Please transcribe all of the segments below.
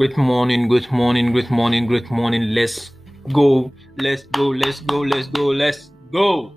Great morning, great morning, great morning, great morning. Let's go, let's go, let's go, let's go, let's go.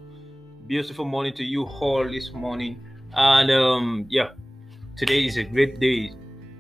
Beautiful morning to you all this morning. And um, yeah, today is a great day.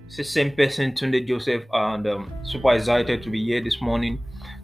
It's the same person, Tunde Joseph, and um, super excited to be here this morning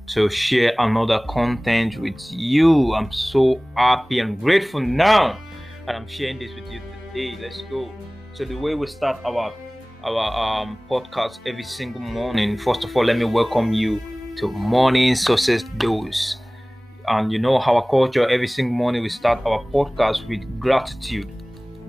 to share another content with you. I'm so happy and grateful now, and I'm sharing this with you today. Let's go. So the way we start our our um, podcast every single morning. First of all, let me welcome you to Morning Success Dose. And you know, how our culture, every single morning we start our podcast with gratitude.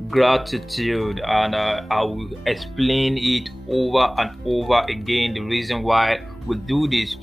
Gratitude, and uh, I will explain it over and over again. The reason why we do this,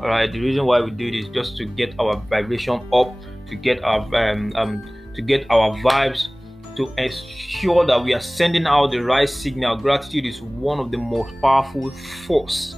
all right, the reason why we do this just to get our vibration up, to get our um, um to get our vibes to ensure that we are sending out the right signal. Gratitude is one of the most powerful force.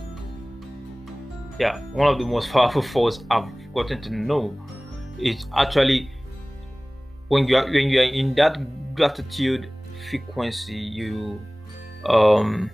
Yeah, one of the most powerful force I've gotten to know. is actually when you are when you are in that gratitude frequency, you um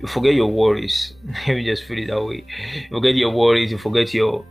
you forget your worries. Let me just feel it that way. You forget your worries, you forget your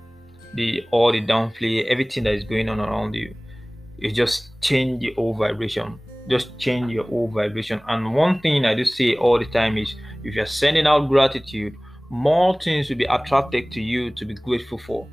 the all the downplay, everything that is going on around you. You just change the whole vibration just change your whole vibration. And one thing I do say all the time is if you're sending out gratitude, more things will be attracted to you to be grateful for.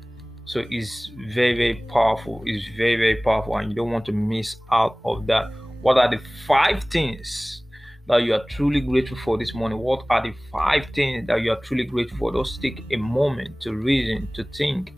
So it's very, very powerful. It's very, very powerful, and you don't want to miss out of that. What are the five things that you are truly grateful for this morning? What are the five things that you are truly grateful for? Just take a moment to reason, to think.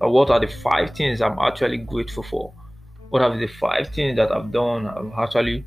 what are the five things I'm actually grateful for? What are the five things that I've done have actually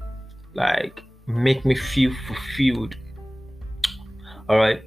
like make me feel fulfilled. All right,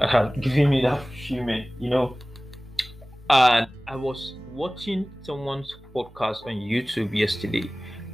uh, giving me that fulfillment, you know. And I was watching someone's podcast on YouTube yesterday,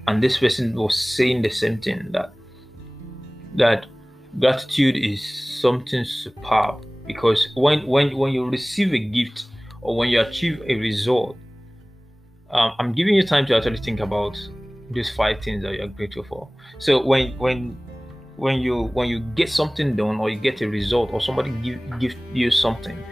and this person was saying the same thing that that gratitude is something superb because when when when you receive a gift or when you achieve a result um, I'm giving you time to actually think about these five things that you're grateful for. So when when when you when you get something done or you get a result or somebody give give you something,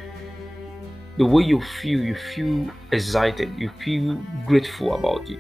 the way you feel, you feel excited, you feel grateful about it.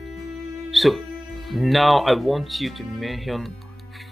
So now I want you to mention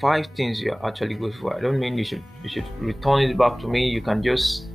five things you're actually grateful for. I don't mean you should you should return it back to me. You can just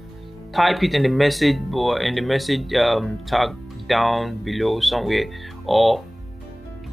type it in the message or in the message um, tag down below somewhere or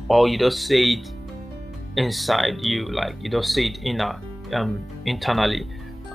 or you just say it inside you like you just say it inner um internally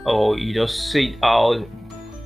or you just say it out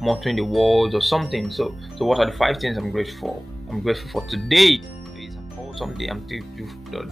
muttering the words or something. So so what are the five things i'm grateful for i'm grateful for today? An awesome day i'm grateful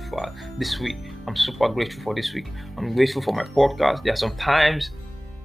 for this week. I'm super grateful for this week. I'm grateful for my podcast. There are some times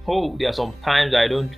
oh there are some times i don't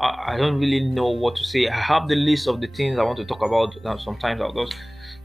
I, I don't really know what to say. I have the list of the things I want to talk about. sometimes I'll just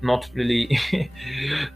not really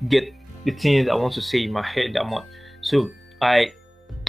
get the things I want to say in my head that much. So I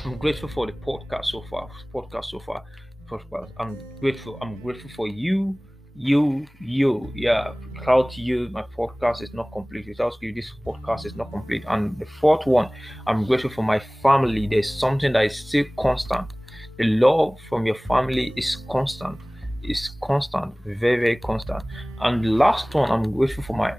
I am grateful for the podcast so far. Podcast so far. Podcast. I'm grateful. I'm grateful for you. You, you, yeah. Without you, my podcast is not complete. Without you, this podcast is not complete. And the fourth one, I'm grateful for my family. There's something that is still constant the love from your family is constant is constant very very constant. And the last one i'm grateful for my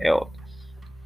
health.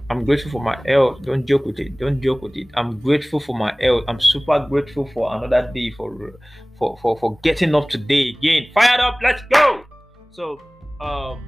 I'm grateful for my health. Don't joke with it. Don't joke with it. I'm grateful for my health. I'm super grateful for another day for for for, for getting up today again. Fired up. Let's go. So um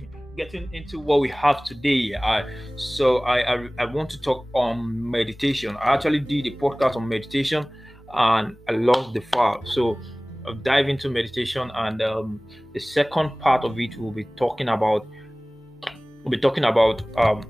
getting into what we have today I, so I, I i want to talk on meditation. I actually did a podcast on meditation and I lost the file. So I'll dive into meditation, and um, the second part of it will be talking about we'll be talking about um,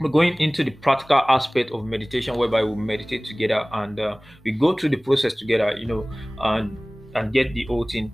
we're going into the practical aspect of meditation, whereby we meditate together and uh, we go through the process together, you know, and and get the whole thing.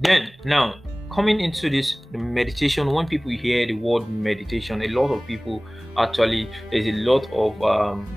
Then now coming into this meditation, when people hear the word meditation, a lot of people actually there's a lot of um,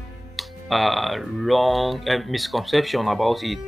uh, wrong uh, misconception about it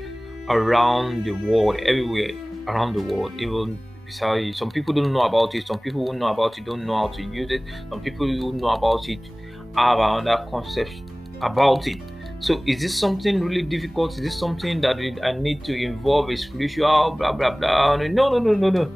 around the world, everywhere around the world. Even sorry, some people don't know about it. Some people who know about it don't know how to use it. Some people who know about it have another concept about it. So is this something really difficult? Is this something that I need to involve a spiritual blah blah blah? No, no, no, no, no.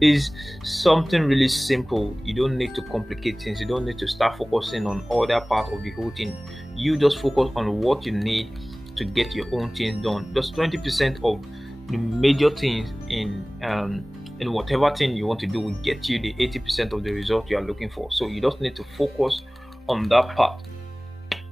Is something really simple. You don't need to complicate things. You don't need to start focusing on other part of the whole thing. You just focus on what you need to get your own things done. Just 20% of the major things in um, in whatever thing you want to do will get you the 80% of the result you are looking for. So you just need to focus on that part.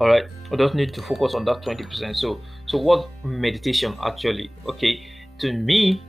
All right, you just need to focus on that 20%. So, so what meditation actually? Okay, to me,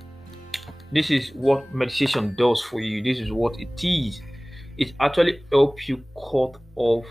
this is what meditation does for you. This is what it is. It actually helps you cut off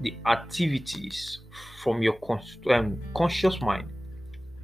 the activities from your con- um, conscious mind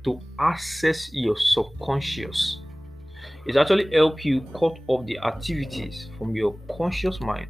to access your subconscious it actually help you cut off the activities from your conscious mind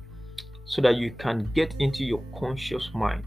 so that you can get into your conscious mind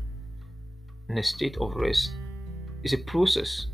in a state of rest. It's a process.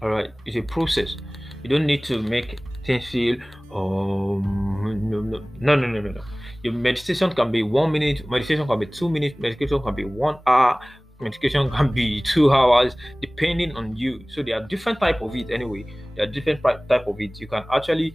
All right it's a process. You don't need to make things feel um no no no no no no your meditation can be one minute meditation can be two minutes meditation can be one hour medication can be two hours depending on you. So there are different type of it anyway. There are different type of it. You can actually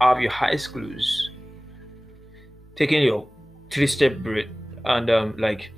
have your eyes closed taking your three step breath and um, like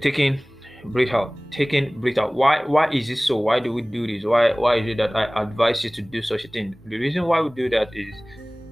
taking breathe out taking breathe out why why is this so why do we do this why why is it that i advise you to do such a thing the reason why we do that is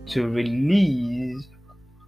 to release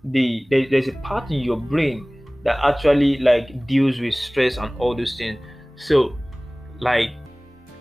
the there, there's a part in your brain that actually like deals with stress and all those things. So, like,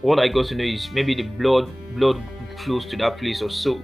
what I got to know is maybe the blood blood flows to that place or so.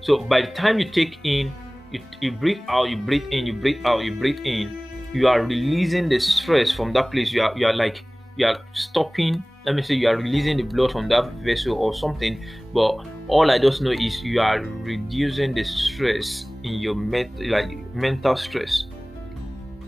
So by the time you take in, you, you breathe out, you breathe in, you breathe out, you breathe in, you are releasing the stress from that place. You are you are like you are stopping. Let me say you are releasing the blood from that vessel or something. But all I just know is you are reducing the stress in your mental like mental stress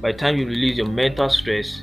by time you release your mental stress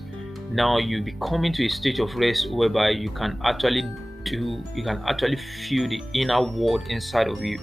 now you be coming to a state of rest whereby you can actually do you can actually feel the inner world inside of you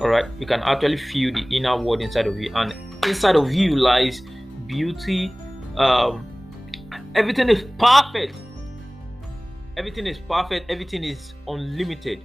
all right you can actually feel the inner world inside of you and inside of you lies beauty um everything is perfect. Everything is perfect. Everything is unlimited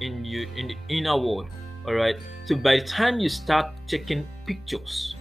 in you in the inner world all right? So by the time you start taking pictures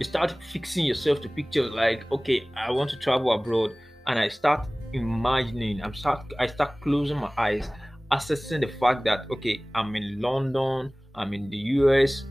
you start fixing yourself to pictures like okay i want to travel abroad and i start imagining i'm start i start closing my eyes assessing the fact that okay i'm in london i'm in the us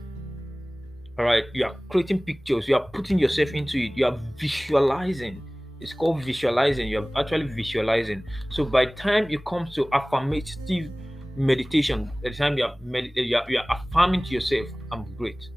all right you are creating pictures you are putting yourself into it you are visualizing. It's called visualizing you're actually visualizing. So by time it comes to affirmative meditation the time you are, med- you are, you are affirming to yourself i'm great.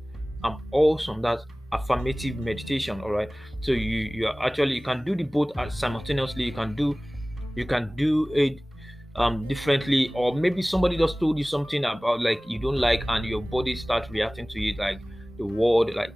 I'm awesome that's affirmative meditation all right so you you are actually you can do the both simultaneously you can do you can do it um differently or maybe somebody just told you something about like you don't like and your body starts reacting to it like the word like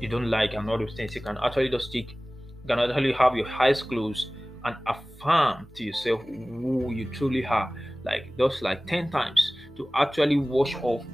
you don't like and all those things you can actually just take you can actually have your eyes closed and affirm to yourself who you truly are like just like 10 times to actually wash off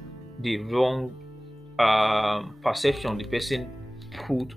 the wrong um, perception the person put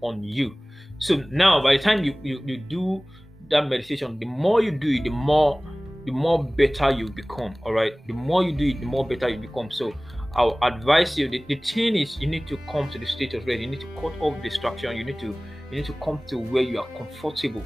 on you. So now, by the time you, you, you do that meditation, the more you do it, the more the more better you become. All right, the more you do it, the more better you become. So I'll advise you. The, the thing is, you need to come to the state of rest. You need to cut off distraction. You need to you need to come to where you are comfortable.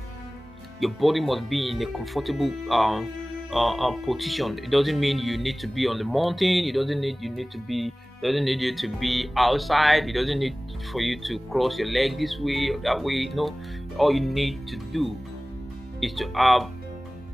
Your body must be in a comfortable um, uh, uh, position. It doesn't mean you need to be on the mountain. It doesn't need you need to be doesn't need you to be outside. It doesn't need for you to cross your leg this way or that way. No, all you need to do is to have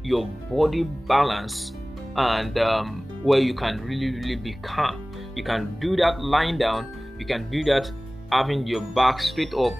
your body balance and um, where you can really really be calm. You can do that lying down. You can do that having your back straight up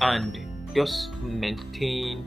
and just maintain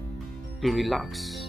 to relax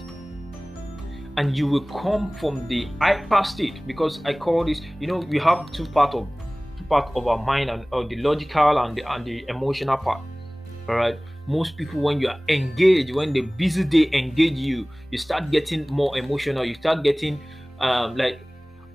and you will come from the hyper state because I call this, you know, we have two part of part of our mind and the logical and the, and the emotional part. All right. Most people, when you are engaged, when the busy day engage you, you start getting more emotional. You start getting um, like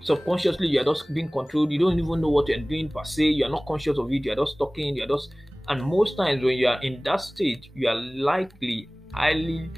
subconsciously you are just being controlled. You don't even know what you're doing per se. You are not conscious of it. You are just talking. You are just and most times when you are in that state, you are likely highly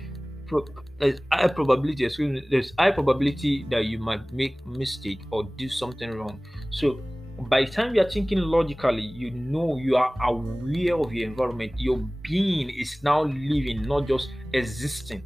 pro- there's high probability excuse me, there's high probability that you might make mistake or do something wrong so by the time you are thinking logically you know you are aware of your environment your being is now living not just existing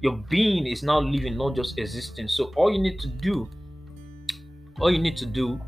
your being is now living not just existing so all you need to do all you need to do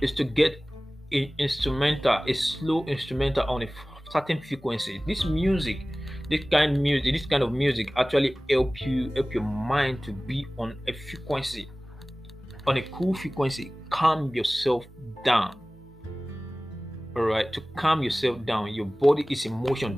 is to get an instrumental a slow instrumental on a certain frequency. This music this kind of music this kind of music actually help you help your mind to be on a frequency on a cool frequency. Calm yourself down. All right to calm yourself down your body is emotion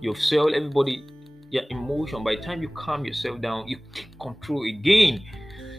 your cell everybody your emotion by the time you calm yourself down you take control again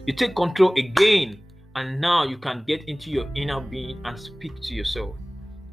you take control again and now you can get into your inner being and speak to yourself.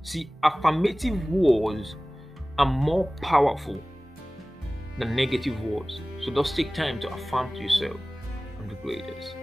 See affirmative words are more powerful than negative words. So just take time to affirm to yourself i'm the greatest.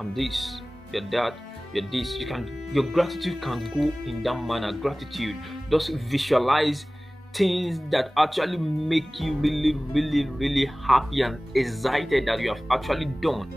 I'm this you're that you're this. You can your gratitude can go in that manner gratitude. Just visualize things that actually make you really really really happy and excited that you have actually done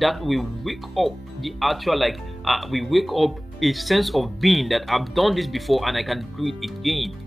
that we wake up the actual like uh, we wake up a sense of being that i've done this before and i can do it again.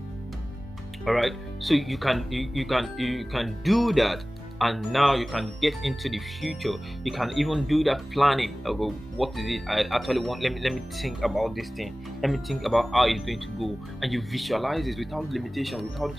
All right so you can you, you can you can do that and now you can get into the future. You can even do that planning about what is it i actually want. Let me let me think about this thing. Let me think about how it's going to go. And you visualize it without limitation without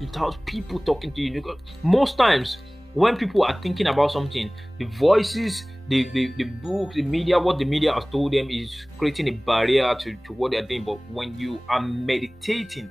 without people talking to you. Because most times when people are thinking about something the voices the, the the book the media what the media has told them is creating a barrier to, to what they're doing but when you are meditating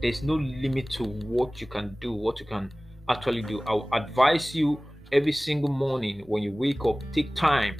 there's no limit to what you can do what you can actually do. I'll advise you every single morning when you wake up, take time,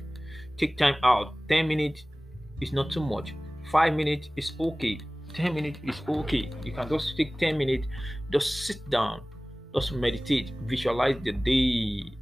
take time out. 10 minutes is not too much, five minutes is okay, 10 minutes is okay. You can just take 10 minutes, just sit down, just meditate, visualize the day.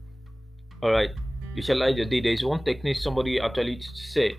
All right, visualize the day. There is one technique somebody actually said,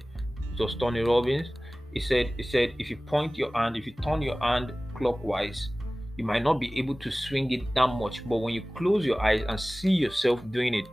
just Tony Robbins. He said, he said, if you point your hand, if you turn your hand clockwise, you might not be able to swing it that much but when you close your eyes and see yourself doing it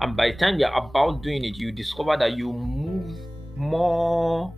and by the time you're about doing it you discover that you move more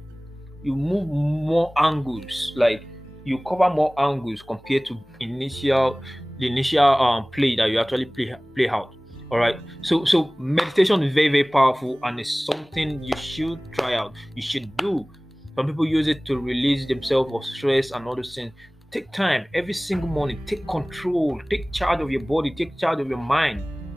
you move more angles like you cover more angles compared to initial the initial um, play that you actually play play out all right so so meditation is very very powerful and it's something you should try out you should do some people use it to release themselves of stress and those things Take time every single morning. Take control. Take charge of your body. Take charge of your mind.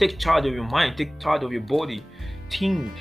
Take charge of your mind. Take charge of your body. Think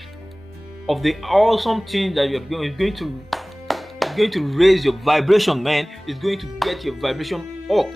of the awesome things that you're going, it's going to going to raise your vibration, man. It's going to get your vibration up.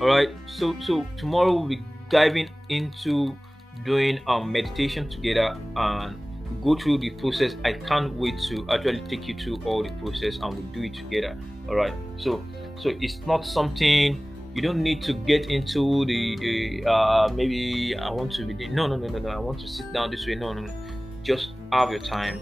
All right. So so tomorrow we'll be diving into doing um meditation together and go through the process. I can't wait to actually take you through all the process and we'll do it together. All right. So so it's not something you don't need to get into the, the uh, maybe I want to be no no no no no I want to sit down this way. No no no. Just have your time.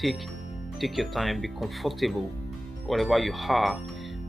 Take take your time, be comfortable whatever you are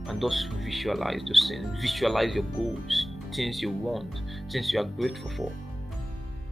and just visualize those things. Visualize your goals, things you want, things you are grateful for.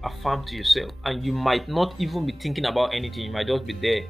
Affirm to yourself. And you might not even be thinking about anything. You might just be there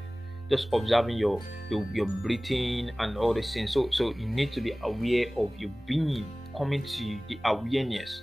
just observing your your, your breathing and all these things. So so you need to be aware of your being coming to the awareness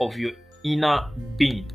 of your inner being.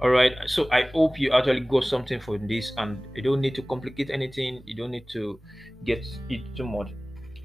All right so i hope you actually got something from this and you don't need to complicate anything. You don't need to get it too much.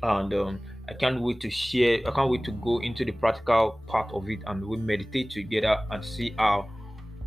And um, i can't wait to share i can't wait to go into the practical part of it and we meditate together and see how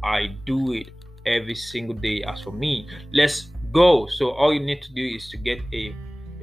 I do it every single day. As for me, let's go. So all you need to do is to get a,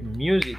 music,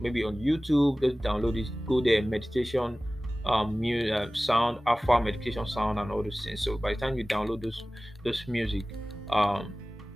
maybe on YouTube. Just download it. Go there, meditation, um, music, uh, sound, alpha meditation sound, and all those things. So by the time you download those those music, um,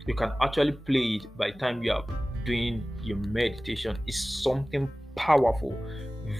you can actually play it. By the time you are doing your meditation, it's something powerful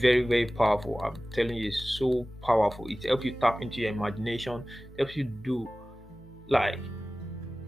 very very powerful. I'm telling you it's so powerful. It helps you tap into your imagination helps you do like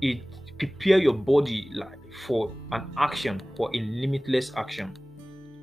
it prepare your body like for an action for a limitless action.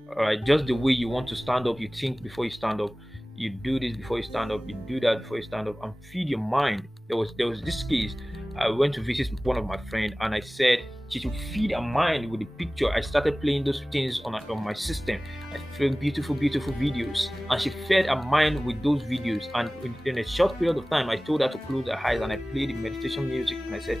All right, just the way you want to stand up, you think before you stand up. You do this before you stand up. You do that before you stand up, and feed your mind. There was there was this case. I went to visit one of my friend, and I said she should feed her mind with the picture. I started playing those things on, on my system. I filmed beautiful, beautiful videos, and she fed her mind with those videos. And in, in a short period of time, I told her to close her eyes, and I played the meditation music, and I said,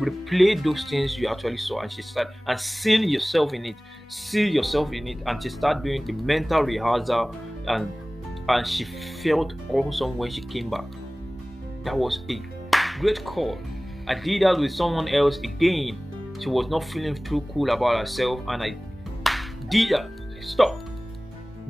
replay those things you actually saw and she started and seeing yourself in it see yourself in it and she started doing the mental rehearsal and and she felt awesome when she came back. That was a great call. I did that with someone else again. She was not feeling too cool about herself and i did that. Stop.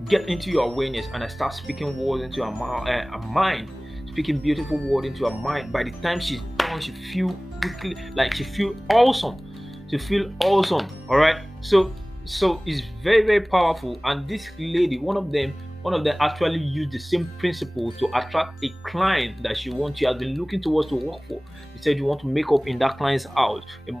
Get into your awareness and i start speaking words into her, uh, her mind. Speaking beautiful words into her mind. By the time she's done she feel quickly like she feel awesome. She feel awesome all right so so it's very very powerful. And this lady one of them one of them actually used the same principle to attract a client that she wants she has been looking towards to work for he said you want to make up in that client's house in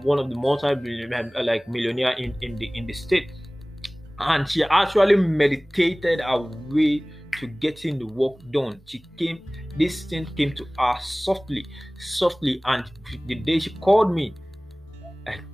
one of the multi uh, like millionaire in, in the in the state and she actually meditated her way to getting the work done she came this thing came to her softly softly and the day she called me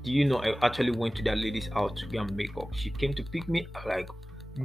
do you know I actually went to that lady's house to get makeup? She came to pick me. I'm like,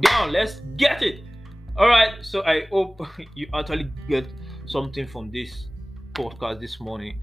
down, let's get it. All right. So I hope you actually get something from this podcast this morning,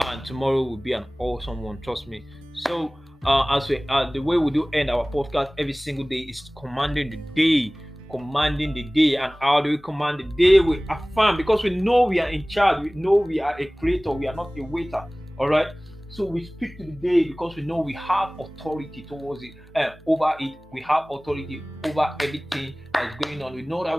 and tomorrow will be an awesome one. Trust me. So uh, as we uh, the way we do end our podcast every single day is commanding the day commanding the day and how do we command the day we affirm because we know we are in charge we know we are a creator we are not a waiter all right so we speak to the day because we know we have authority towards it, uh, over it. We have authority over everything that's going on. We know that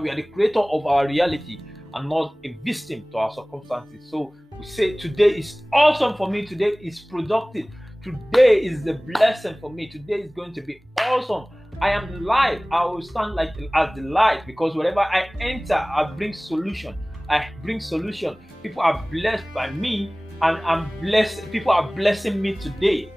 we are the creator of our reality and not a victim to our circumstances. So we say today is awesome for me. Today is productive. Today is the blessing for me. Today is going to be awesome. I am the light. I will stand like as the light because wherever I enter, I bring solution. I bring solution. People are blessed by me and I'm blessed. People are blessing me today.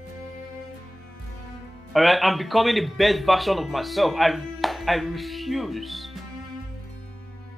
All right, I'm becoming the best version of myself. I I refuse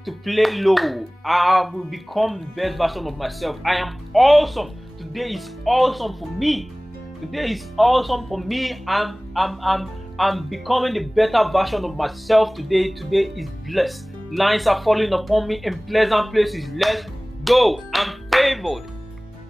to play low. I will become the best version of myself. I am awesome. Today is awesome for me. Today is awesome for me. I'm I'm I'm I'm becoming the better version of myself today. Today is blessed. Lines are falling upon me in pleasant places. Let's go. I'm favored.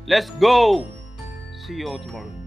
Let's go. See you all tomorrow.